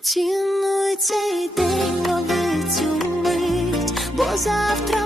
Цінуй цей день, лови цю мить, бо завтра.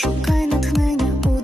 шукай натхнення у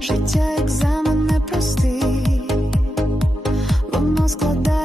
життя екзамен непростий, воно складає.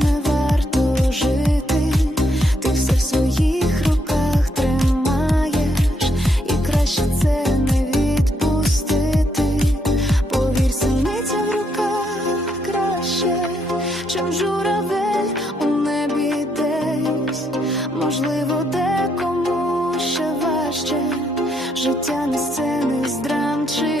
життя не сцени з драм чи